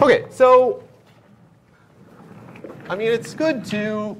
Okay, so I mean, it's good to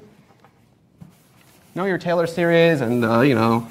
know your Taylor series and uh, you know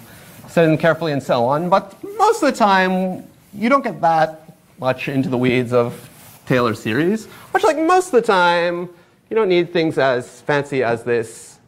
set them carefully and so on. But most of the time, you don't get that much into the weeds of Taylor series. Which, like most of the time, you don't need things as fancy as this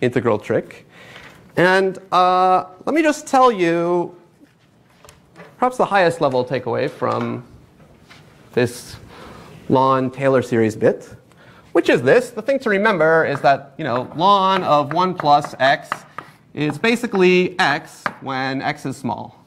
integral trick. And uh, let me just tell you perhaps the highest level takeaway from this ln Taylor series bit, which is this. The thing to remember is that you know ln of 1 plus x is basically x when x is small.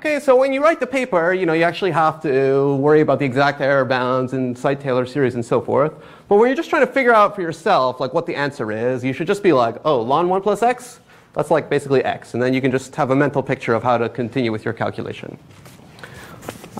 Okay, so when you write the paper, you know, you actually have to worry about the exact error bounds and cite Taylor series and so forth. But when you're just trying to figure out for yourself like what the answer is, you should just be like, oh, ln 1 plus x, that's like basically x. And then you can just have a mental picture of how to continue with your calculation.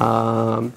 Um,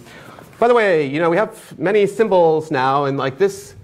by the way, you know, we have many symbols now, and like this,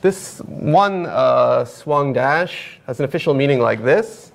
this one uh, swung dash has an official meaning like this.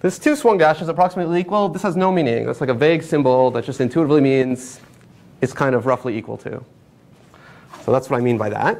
This two swung dash is approximately equal. This has no meaning. That's like a vague symbol that just intuitively means it's kind of roughly equal to. So that's what I mean by that.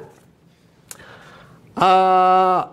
Uh,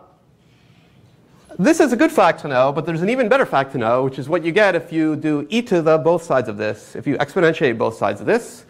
this is a good fact to know, but there's an even better fact to know, which is what you get if you do e to the both sides of this. If you exponentiate both sides of this.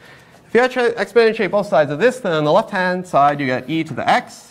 If you exponentiate both sides of this, then on the left-hand side you get e to the x.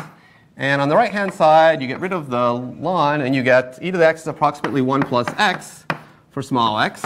And on the right-hand side, you get rid of the ln, and you get e to the x is approximately 1 plus x for small x.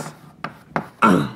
and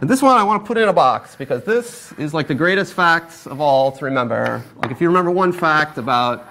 this one I want to put in a box, because this is like the greatest facts of all to remember. Like if you remember one fact about,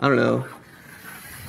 I don't know,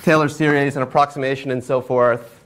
Taylor series and approximation and so forth,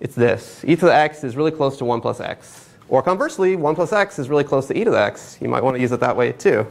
it's this. e to the x is really close to 1 plus x. Or conversely, 1 plus x is really close to e to the x. You might want to use it that way too.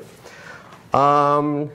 Um,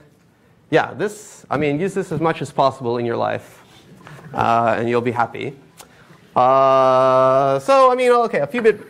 yeah, this, I mean, use this as much as possible in your life, uh, and you'll be happy. Uh, so, I mean, okay, a few, bit,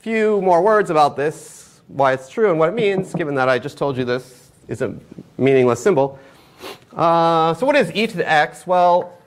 few more words about this, why it's true and what it means, given that I just told you this is a meaningless symbol. Uh, so what is e to the x? Well,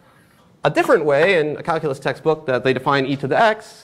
a different way in a calculus textbook that they define e to the x,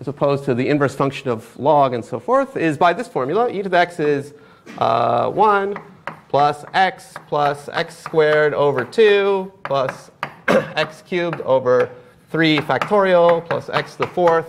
as opposed to the inverse function of log and so forth, is by this formula. e to the x is uh, 1 plus x plus x squared over 2 plus x cubed over 3 factorial plus x to the fourth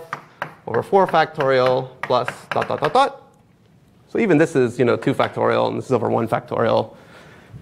over 4 factorial plus dot dot dot dot. So even this is you know 2 factorial and this is over 1 factorial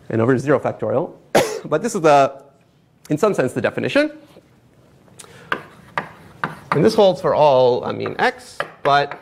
and over 0 factorial. but this is the, in some sense, the definition. And this holds for all, I mean, x, but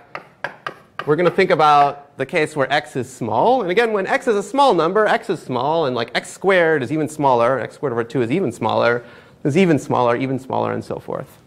we're going to think about the case where x is small. And again, when x is a small number, x is small, and like x squared is even smaller, x squared over 2 is even smaller, is even smaller, even smaller, and so forth.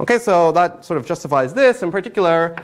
Okay, so that sort of justifies this. In particular,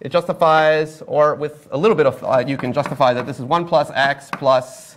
it justifies, or with a little bit of thought, you can justify that this is 1 plus x plus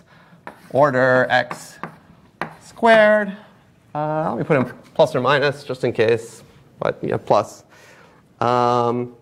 order x squared. Uh, let me put in plus or minus just in case, but yeah, plus. Um,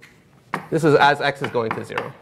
this is as x is going to 0.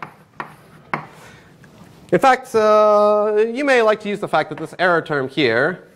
In fact, uh, you may like to use the fact that this error term here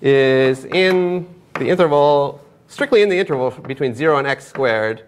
is in the interval, strictly in the interval between 0 and x squared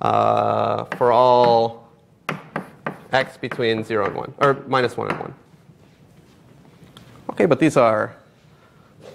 uh, for all x between 0 and 1, or minus 1 and 1. Okay, but these are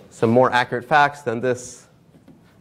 some more accurate facts than this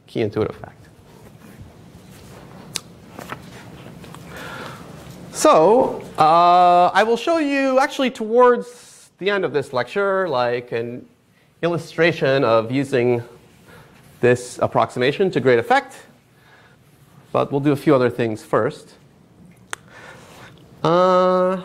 key intuitive fact. So uh, I will show you actually towards the end of this lecture like an illustration of using this approximation to great effect. But we'll do a few other things first. Uh,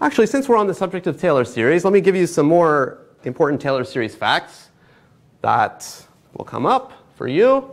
Actually, since we're on the subject of Taylor series, let me give you some more important Taylor series facts that will come up for you.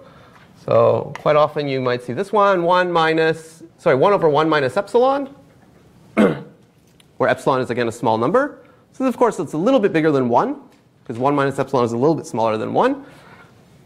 So quite often you might see this one, 1 minus, sorry, 1 over 1 minus epsilon, where epsilon is again a small number. So of course it's a little bit bigger than 1, because 1 minus epsilon is a little bit smaller than 1.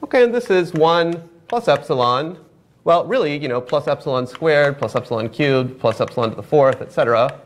Okay, and this is 1 plus epsilon. Well, really, you know, plus epsilon squared, plus epsilon cubed, plus epsilon to the fourth, etc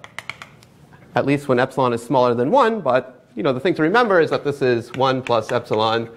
at least when epsilon is smaller than 1. But you know, the thing to remember is that this is 1 plus epsilon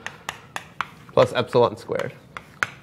plus epsilon squared.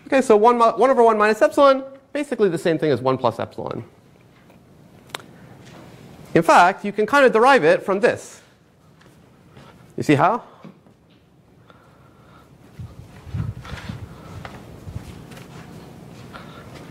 Okay, so 1, 1 over 1 minus epsilon, basically the same thing as 1 plus epsilon. In fact, you can kind of derive it from this. You see how?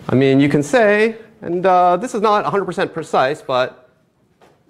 I mean, you can say, and uh, this is not 100% precise, but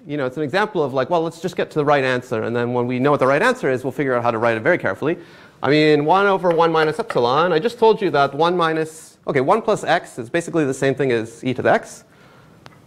you know, it's an example of like, well, let's just get to the right answer, and then when we know what the right answer is, we'll figure out how to write it very carefully. I mean, 1 over 1 minus epsilon, I just told you that 1 minus, okay, 1 plus x is basically the same thing as e to the x.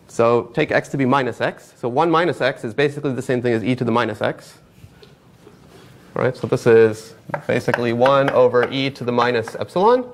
So take x to be minus x. So 1 minus x is basically the same thing as e to the minus x. All right, so this is basically 1 over e to the minus epsilon.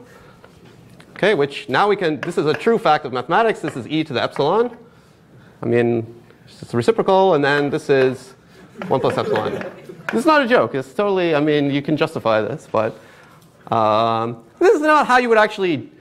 Okay, which now we can, this is a true fact of mathematics. This is e to the epsilon. I mean, it's reciprocal, and then this is 1 plus epsilon. This is not a joke. It's totally, I mean, you can justify this, but um, this is not how you would actually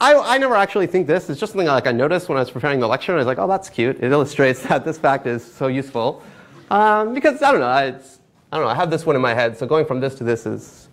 I, I never actually think this. It's just something like I noticed when I was preparing the lecture. And I was like, oh, that's cute. It illustrates that this fact is so useful. Um, because, I don't know, I don't know, I have this one in my head. So going from this to this is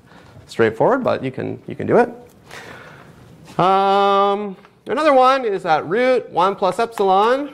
straightforward, but you can, you can do it. Um, another one is that root 1 plus epsilon.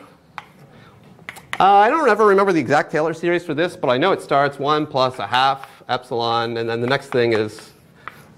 Uh, I don't ever remember the exact Taylor series for this, but I know it starts 1 plus a half epsilon, and then the next thing is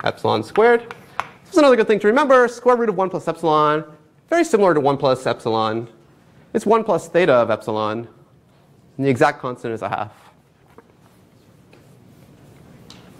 epsilon squared. This is another good thing to remember. Square root of 1 plus epsilon, very similar to 1 plus epsilon. It's 1 plus theta of epsilon. And the exact constant is a half.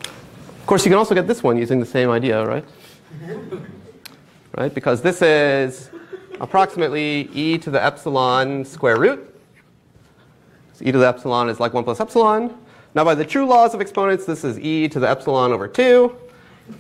Of course, you can also get this one using the same idea, right? right? Because this is approximately e to the epsilon square root. So e to the epsilon is like 1 plus epsilon. Now, by the true laws of exponents, this is e to the epsilon over 2.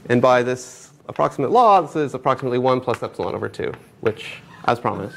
And by this approximate law, this is approximately 1 plus epsilon over 2, which, as promised.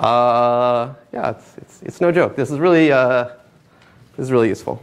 Uh, yeah, it's, it's, it's, no joke. This is really, uh, this is really useful.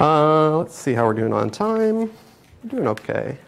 Uh, let's see how we're doing on time. We're doing okay.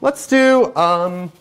Let's do um,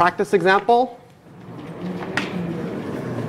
practice example.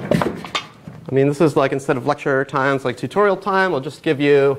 I mean, this is like instead of lecture times, like tutorial time, I'll just give you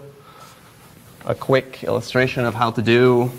a quick illustration of how to do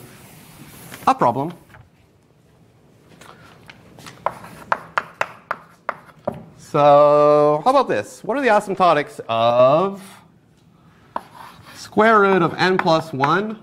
a problem. So how about this? What are the asymptotics of square root of n plus 1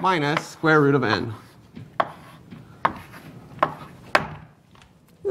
minus square root of n?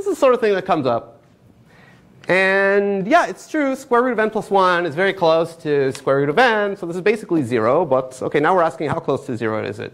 Is the sort of thing that comes up and yeah, it's true, square root of n plus 1 is very close to square root of n, so this is basically 0, but okay, now we're asking how close to 0 is it?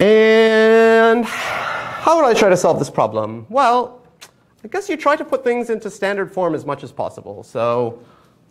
And how would I try to solve this problem? Well, I guess you try to put things into standard form as much as possible. So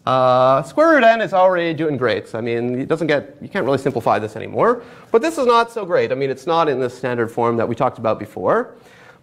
uh, square root n is already doing great. I mean, it doesn't get, you can't really simplify this anymore. But this is not so great. I mean, it's not in the standard form that we talked about before.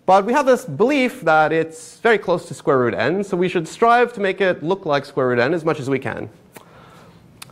But we have this belief that it's very close to square root n, so we should strive to make it look like square root n as much as we can.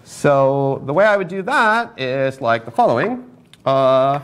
So the way I would do that is like the following. Uh,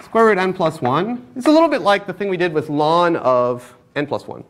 square root n plus 1 is a little bit like the thing we did with ln of n plus 1.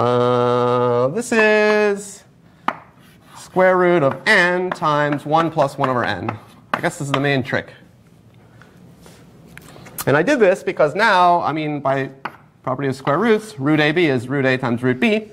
Uh, this is square root of n times 1 plus 1 over n. I guess this is the main trick. And I did this because now, I mean, by property of square roots, root AB is root A times root B.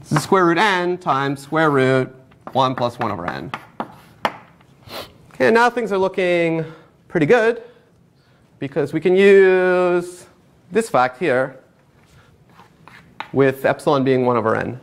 This is square root n times square root 1 plus 1 over n. Okay, now things are looking pretty good because we can use this fact here with epsilon being 1 over n.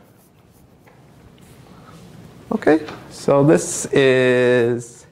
Okay, so this is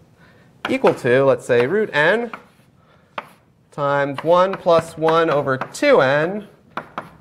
equal to, let's say, root n times 1 plus 1 over 2n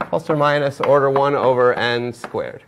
plus or minus order 1 over n squared.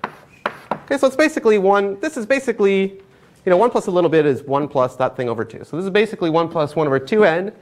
Okay, so it's basically 1. This is basically, you know, 1 plus a little bit is 1 plus that thing over 2. So this is basically 1 plus 1 over 2n.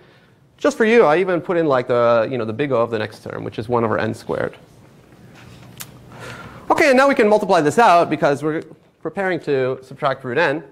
Just for you, I even put in like the, you know, the big O of the next term, which is 1 over n squared. Okay, and now we can multiply this out because we're preparing to subtract root n.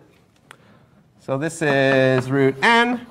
So this is root n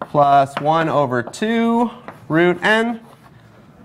plus 1 over 2 root n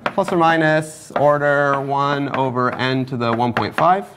plus or minus order 1 over n to the 1.5.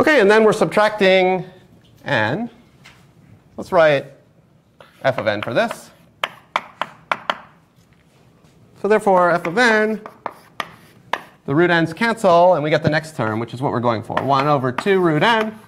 Okay, and then we're subtracting n. Let's write f of n for this. So therefore, f of n, the root n's cancel, and we get the next term, which is what we're going for. 1 over 2 root n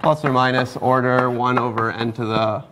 plus or minus order 1 over n to the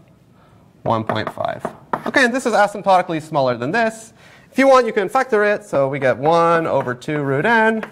1.5. Okay, and this is asymptotically smaller than this. If you want, you can factor it. So we get 1 over 2 root n,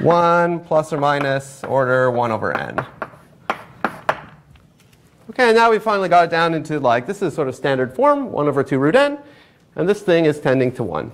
1 plus or minus order 1 over n. Okay, now we finally got it down into like, this is sort of standard form, 1 over 2 root n. And this thing is tending to 1.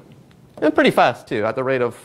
And pretty fast, too, at the rate of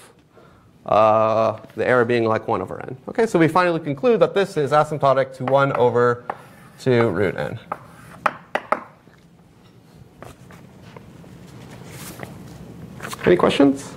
uh, the error being like 1 over n. Okay, so we finally conclude that this is asymptotic to 1 over 2 root n. Any questions?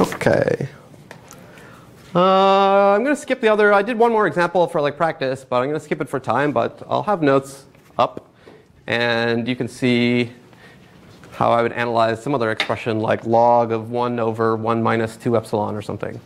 Okay. Uh, I'm going to skip the other. I did one more example for like practice, but I'm going to skip it for time. But I'll have notes up, and you can see how I would analyze some other expression like log of 1 over 1 minus 2 epsilon or something.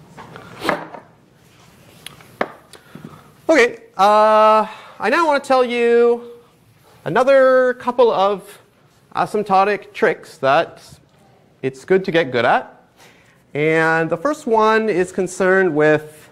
Okay, uh, I now want to tell you another couple of asymptotic tricks that it's good to get good at. And the first one is concerned with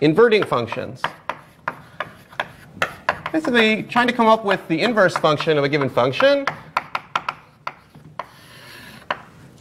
inverting functions. Basically, trying to come up with the inverse function of a given function.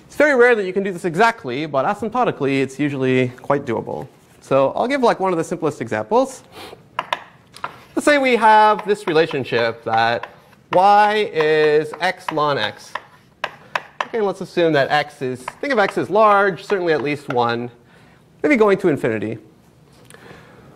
It's very rare that you can do this exactly, but asymptotically, it's usually quite doable. So I'll give like one of the simplest examples. Let's say we have this relationship that y is x ln x. Okay, let's assume that x is, think of x as large, certainly at least 1, maybe going to infinity.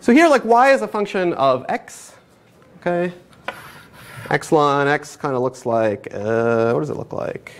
So here, like y is a function of x. Okay, x ln x kind of looks like, uh, what does it look like?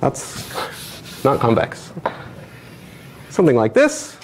That's not convex. Something like this.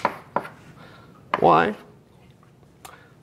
y.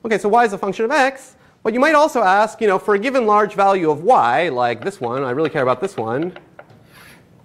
Okay, so y is a function of x. But you might also ask, you know, for a given large value of y, like this one, I really care about this one,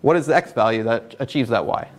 what is the x value that achieves that y?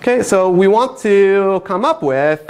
Okay, so we want to come up with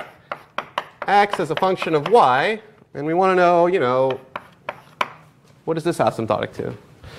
x as a function of y, and we want to know, you know, what is this asymptotic to?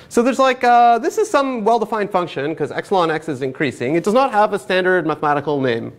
So there's like, uh, this is some well-defined function because x ln x is increasing. It does not have a standard mathematical name.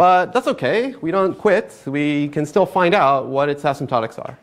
But that's OK. We don't quit. We can still find out what its asymptotics are.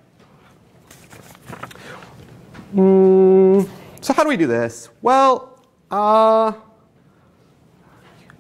Mm, so how do we do this? Well, uh,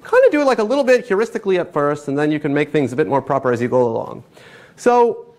kind of do it like a little bit heuristically at first, and then you can make things a bit more proper as you go along. So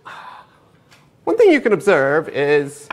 one thing you can observe is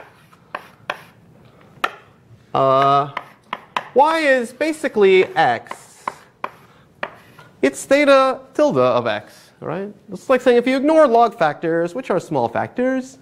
uh, y is basically x it's theta tilde of x, right? It's like saying if you ignore log factors, which are small factors,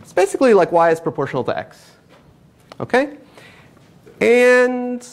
it's basically like y is proportional to x. Okay? And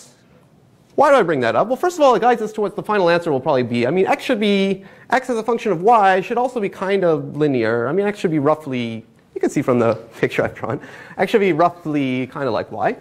why do I bring that up? Well, first of all, it guides us to what the final answer will probably be. I mean, x should be, x as a function of y should also be kind of linear. I mean, x should be roughly, you can see from the picture I've drawn, x should be roughly kind of like y.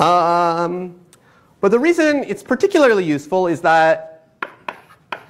Um, but the reason it's particularly useful is that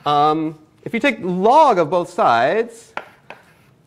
um, if you take log of both sides,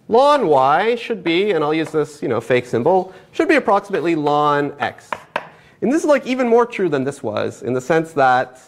ln y should be, and I'll use this you know, fake symbol, should be approximately ln x. And this is like even more true than this was in the sense that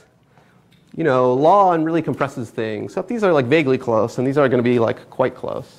you know, ln really compresses things. So these are like vaguely close, and these are going to be like quite close.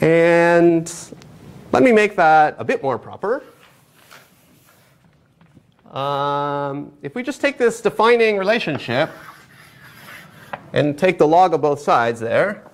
And let me make that a bit more proper. Um, if we just take this defining relationship and take the log of both sides there,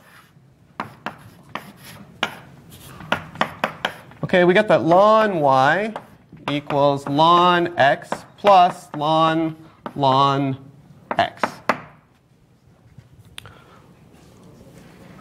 okay, we get that ln y equals ln x plus ln ln x.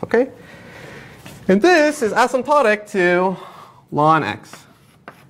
Okay? And this is asymptotic to ln x.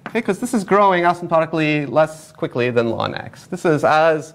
Okay, because this is growing asymptotically less quickly than ln x. This is as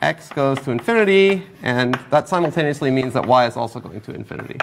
x goes to infinity, and that simultaneously means that y is also going to infinity.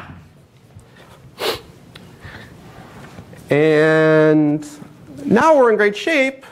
And now we're in great shape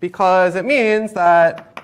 because it means that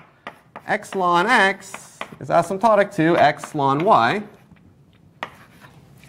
x ln x is asymptotic to x ln y.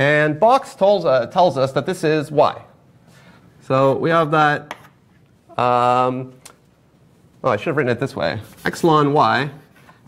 And Box tells, uh, tells us that this is y. So we have that. Um, oh, I should have written it this way. x ln y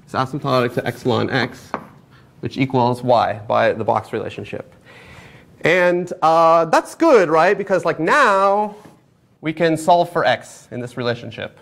is asymptotic to x x, which equals y by the box relationship. And uh, that's good, right? Because like now we can solve for x in this relationship.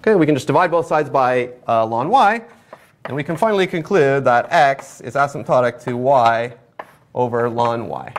Okay, we can just divide both sides by uh, ln y, and we can finally conclude that x is asymptotic to y over ln y.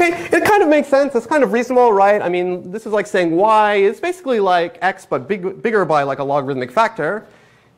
Okay, it kind of makes sense. It's kind of reasonable, right? I mean, this is like saying y is basically like x, but big, bigger by like a logarithmic factor.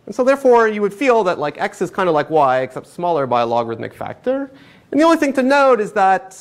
And so therefore, you would feel that like x is kind of like y, except smaller by a logarithmic factor. And the only thing to note is that,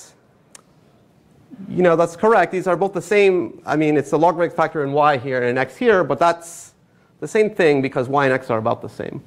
you know, that's correct. These are both the same. I mean, it's a logarithmic factor in y here and an x here, but that's the same thing because y and x are about the same.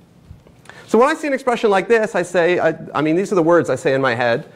So when I see an expression like this, I say, I, I mean, these are the words I say in my head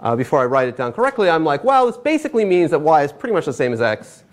uh, before I write it down correctly. I'm like, well, this basically means that y is pretty much the same as x.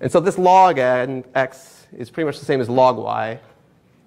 And so this log n x is pretty much the same as log y.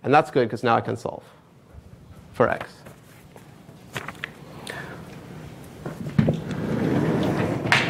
And that's good because now I can solve for x.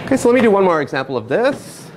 Okay, so let me do one more example of this.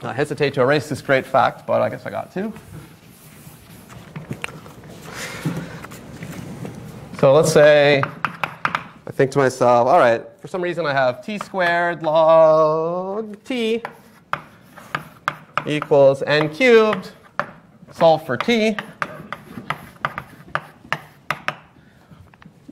I hesitate to erase this great fact, but I guess I got to. So let's say I think to myself, all right, for some reason I have t squared log t equals n cubed, solve for t.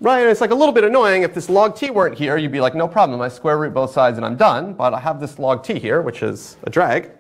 Right, it's like a little bit annoying. If this log t weren't here, you'd be like, no problem, I square root both sides and I'm done. But I have this log t here, which is a drag.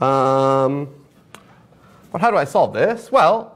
Um, but how do I solve this? Well,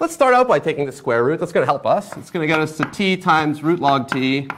let's start out by taking the square root. That's going to help us. It's going to get us to t times root log t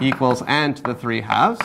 equals n to the 3 halves.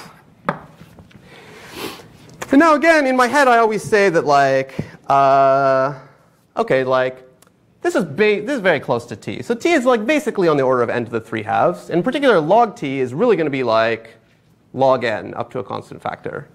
And now again, in my head, I always say that like, uh, okay, like this is this is very close to t. So t is like basically on the order of n to the 3 halves. In particular, log t is really going to be like log n up to a constant factor.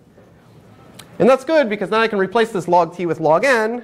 And that's good because then I can replace this log t with log n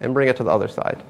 and bring it to the other side.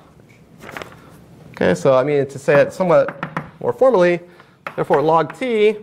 Okay, so I mean to say it somewhat more formally, therefore log t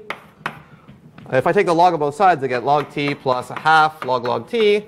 if I take the log of both sides, I get log t plus a half log log t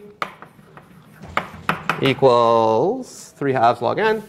equals 3 halves log n.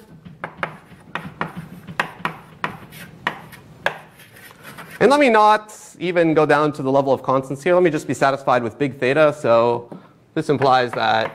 And let me not even go down to the level of constants here. Let me just be satisfied with big theta. So this implies that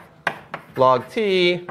log t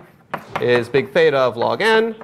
is big theta of log n.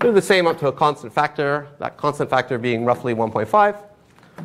Do the same up to a constant factor, that constant factor being roughly 1.5.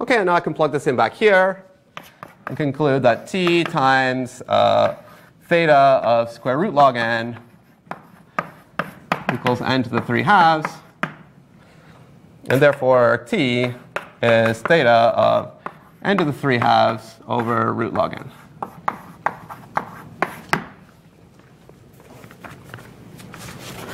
Okay, now I can plug this in back here and conclude that t times uh, theta of square root log n equals n to the 3 halves. And therefore, t is theta of n to the 3 halves over root log n.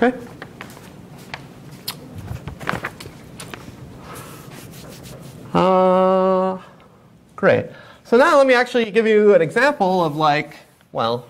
Okay? Uh, great. So now let me actually give you an example of like, well,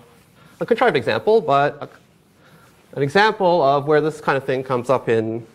a contrived example, but a, an example of where this kind of thing comes up in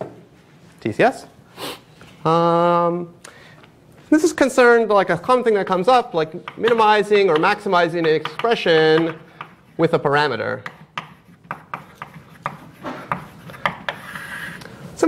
TCS. Um, this is concerned like a common thing that comes up, like minimizing or maximizing an expression with a parameter.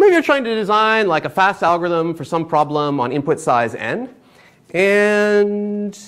Maybe you're trying to design like a fast algorithm for some problem on input size n. And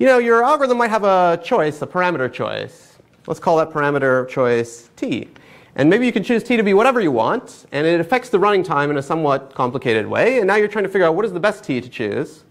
you know, your algorithm might have a choice, a parameter choice. Let's call that parameter choice t. And maybe you can choose t to be whatever you want, and it affects the running time in a somewhat complicated way. And now you're trying to figure out what is the best t to choose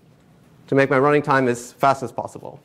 to make my running time as fast as possible.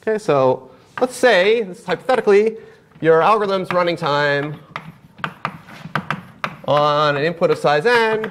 Okay, so let's say, this is hypothetically, your algorithm's running time on an input of size n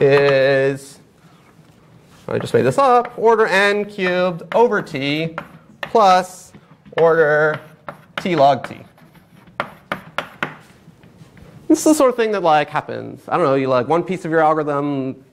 is, I just made this up, order n cubed over t plus order t log t. This is the sort of thing that like happens. I don't know, you like one piece of your algorithm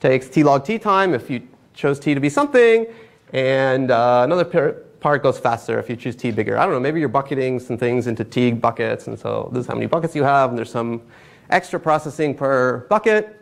takes t log t time if you chose t to be something, and uh, another part goes faster if you choose t bigger. I don't know, maybe you're bucketing some things into t buckets, and so this is how many buckets you have, and there's some extra processing per bucket.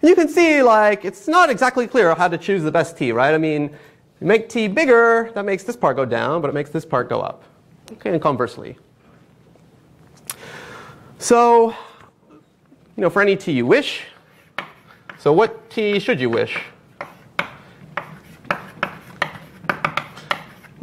And you can see like it's not exactly clear how to choose the best t, right? I mean, you make t bigger, that makes this part go down, but it makes this part go up. Okay, and conversely. So, you know, for any t you wish, so what t should you wish?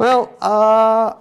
Well, uh,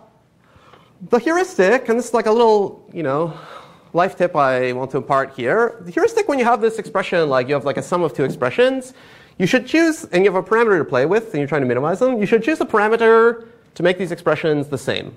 the heuristic, and this is like a little, you know, life tip I want to impart here. The heuristic, when you have this expression, like you have like a sum of two expressions, you should choose, and you have a parameter to play with, and you're trying to minimize them, you should choose a parameter to make these expressions the same.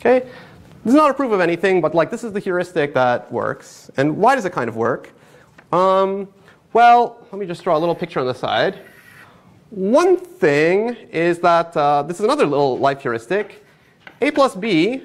Okay? This is not a proof of anything, but like this is the heuristic that works. And why does it kind of work? Um, well, let me just draw a little picture on the side. One thing is that uh, this is another little life heuristic. A plus B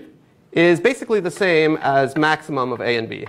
is basically the same as maximum of A and B.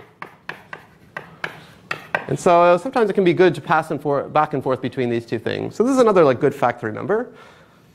And so sometimes it can be good to pass and back and forth between these two things. So this is another like good fact to remember.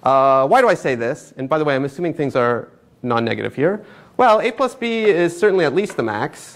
Uh, why do I say this? And by the way, I'm assuming things are non-negative here. Well, a plus b is certainly at least the max.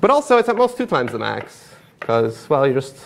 But also, it's at most two times the max. Because, well, you just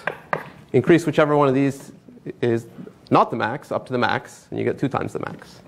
increase whichever one of these is not the max up to the max, and you get two times the max.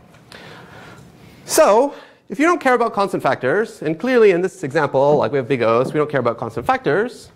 So, if you don't care about constant factors, and clearly in this example, like we have big O's, we don't care about constant factors,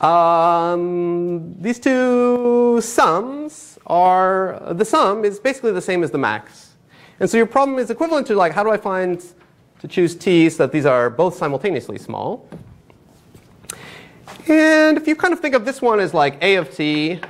um, these two sums are, the sum is basically the same as the max. And so your problem is equivalent to like, how do I find to choose t so that these are both simultaneously small? And if you kind of think of this one as like a of t,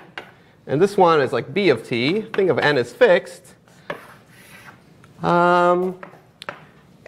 and this one is like b of t, think of n as fixed. Um,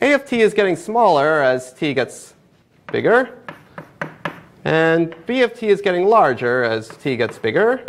a of t is getting smaller as t gets bigger. And b of t is getting larger as t gets bigger.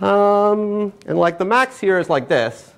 Um, and like the max here is like this.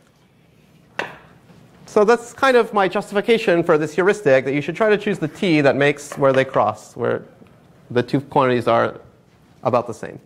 So that's kind of my justification for this heuristic that you should try to choose the t that makes where they cross, where the two quantities are about the same.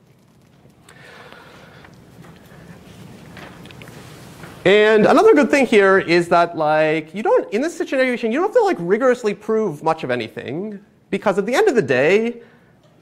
And another good thing here is that like you don't in this situation you don't have to like rigorously prove much of anything because at the end of the day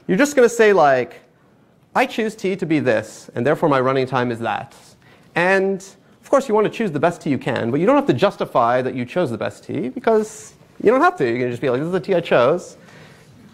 you're just going to say like I choose t to be this and therefore my running time is that. And of course, you want to choose the best t you can, but you don't have to justify that you chose the best t because you don't have to. You can just be like, this is the t I chose.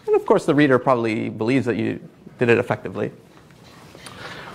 And of course, the reader probably believes that you did it effectively.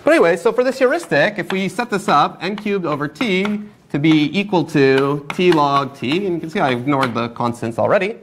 But anyway, so for this heuristic, if we set this up, n cubed over t to be equal to t log t, and you can see I ignored the constants already.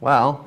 Well,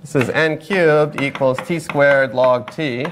this is n cubed equals t squared log t.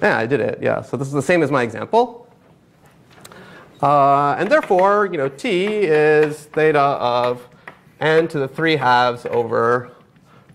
Yeah, I did it. Yeah, so this is the same as my example. Uh, and therefore, you know, t is theta of n to the 3 halves over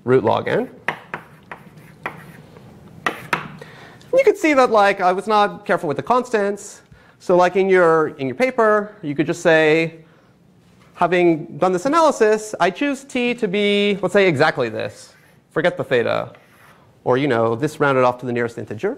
root log n. you can see that like I was not careful with the constants. So like in your in your paper, you could just say, having done this analysis, I choose t to be, let's say, exactly this. Forget the theta. Or you know, this rounded off to the nearest integer.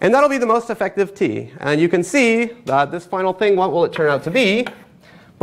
And that'll be the most effective t. And you can see that this final thing, what will it turn out to be?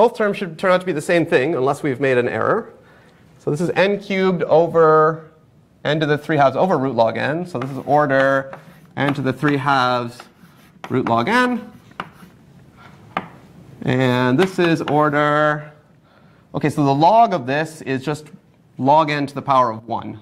Both terms should turn out to be the same thing unless we've made an error. So this is n cubed over n to the 3 halves over root log n. So this is order n to the 3 halves root log n. And this is order, OK, so the log of this is just log n to the power of 1.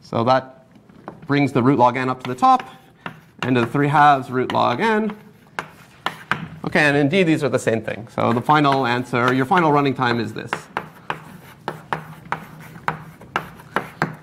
So that brings the root log n up to the top n to the 3 halves root log n. Okay, and indeed these are the same thing. So the final answer, your final running time is this.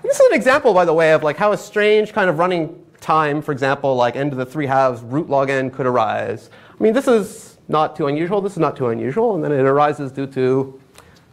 This is an example, by the way, of like how a strange kind of running time, for example, like n to the 3 halves root log n could arise. I mean, this is not too unusual. This is not too unusual. And then it arises due to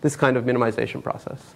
this kind of minimization process.